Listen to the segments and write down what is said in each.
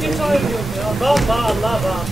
geç ayrılıyorum ya. Bak bak Allah bak.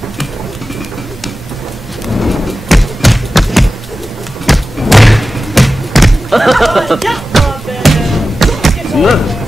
Yapma be. Çok geç ayrılıyorum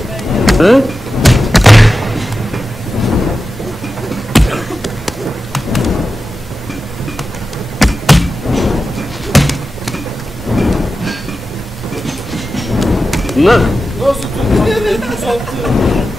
ben ya. Nasıl tut?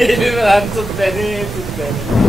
Elini lan tut beni, tut beni.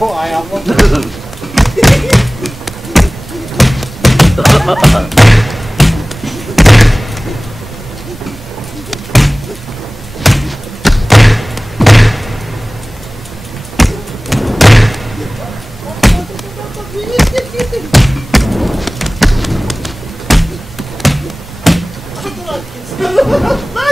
Vur bana,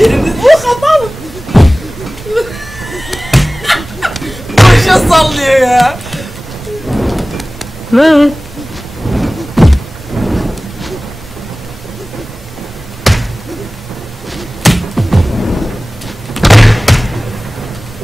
bana. O ayağıma Başa sallıyor ya.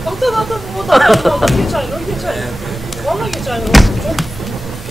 Atın o da o da geç ayrı geç ayrı. Valla geç ayrı çok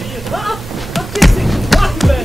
iyi. Ha at at kestik. Vay be.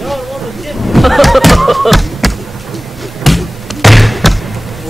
Ya oğlum git.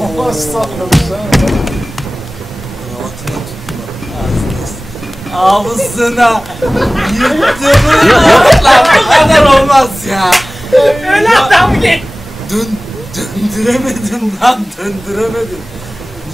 Ama sallamış ha. Ağzına yırttığımı lan bu kadar olmaz ya. Öyle adam git. Dön, döndüremedim lan döndüremedim.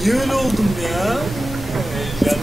Niye öyle oldum ya? Ya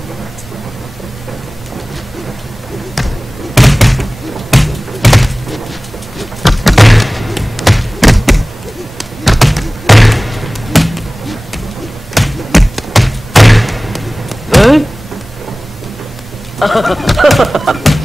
yapma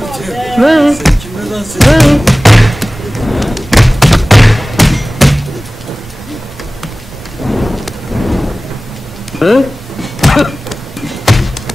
be. Sen kimle dans ediyorsun?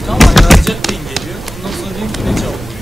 Tam ayarlayacak geliyor. Ondan sonra diyor ki ne çabuk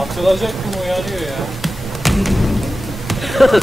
Atılacak mı uyarıyor ya.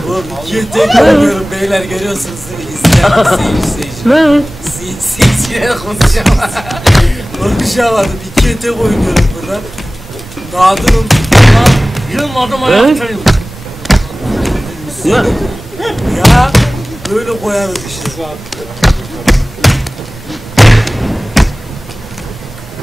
Oğlum ikiye tek oynuyorum beyler görüyorsunuz değil mi? İzleyen seyirci seyirci. Seyirci seyirciyle konuşamadım. Konuşamadım. İkiye tek oynuyorum burada. Nadır'ın Yılmadım ayaktayım. ya böyle koyarız işte.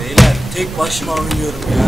Beyler tek başıma oynuyorum ya.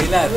Beyler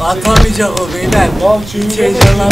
atamayacak o beyler. Al Hiç heyecanlanma.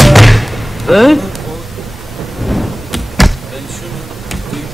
Ben şunu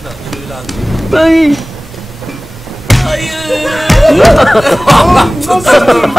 da şöyle atayım. Hayır. Allah tutundum.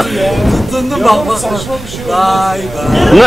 Tutundum bak bak. Saçma bir şey Vay vay.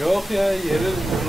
Yok ya yeri buraya nasıl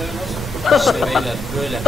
İşte beyler böyle.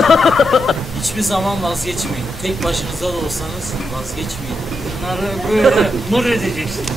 Hiçbir zaman vazgeçmeyin. Tek başınıza da olsanız vazgeçmeyin. Bunları böyle mır edeceksiniz.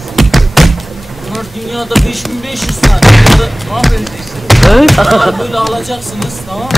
Bunlar dünyada 5500 tane. Bunları mahvedeceksiniz. Bunları böyle alacaksınız tamam mı?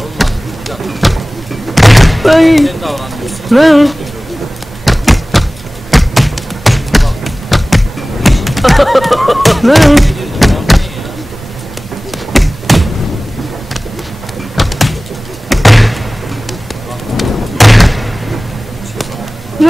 Olmaz. Bir dakika. Sen davranıyorsun. Ne ne Bak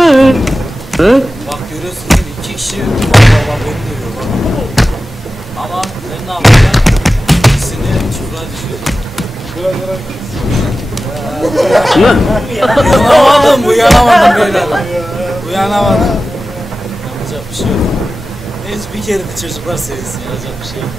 görüyorsun değil mi? İki kişi bak bak beni dövüyor bak. Ama ben ne yapacağım? İkisini çukura düşüreceğim. Uyanamadım, uyanamadım beyler. Uyanamadım. Yapacak bir şey yok. Neyse bir kere de çocuklar sevinsin, yapacak bir şey yok.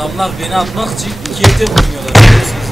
Adamlar beni atmak için iki ete bulunuyorlar biliyorsunuz.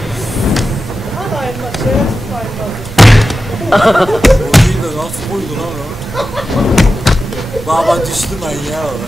Hadi ayrılma. Şerefsiz ayrılma. O değil de nasıl koydu lan o? Baba düştü ben ya baba.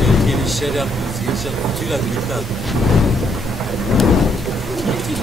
Tehlikeli işler yapıyoruz gençler. Kutuyla birlikte atın.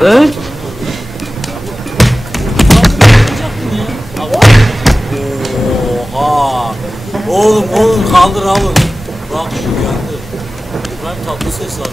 Oha! Oğlum kaldır alın. Bak uyandı. İbrahim tatlı ses var.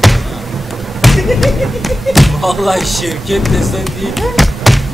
Vallahi Şevket desen değil.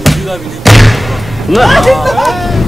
Kutuyla birlikte. Aa,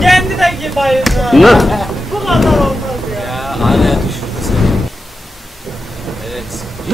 Kendine gibi bayıldı. Bu kadar olmaz ya. ya hala düşürdü seni. Evet.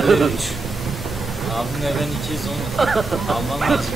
1 3. Abimle ben ikiyiz onu. Alman lazım.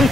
Hả?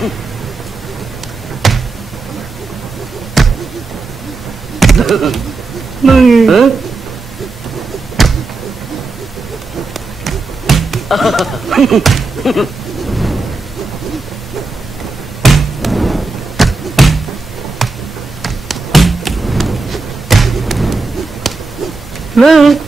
Look.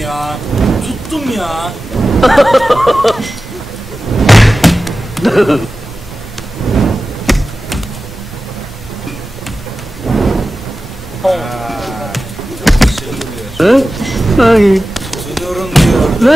ya? Tuttum ya. Şey oluyor. Tutuyorum diyor.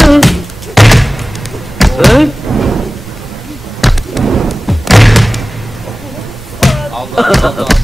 Allah Allah.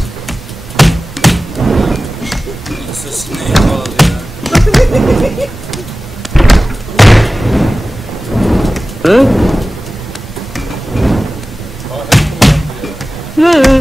응? 응.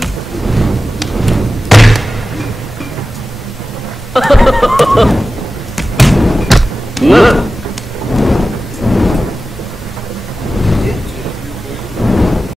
하하하하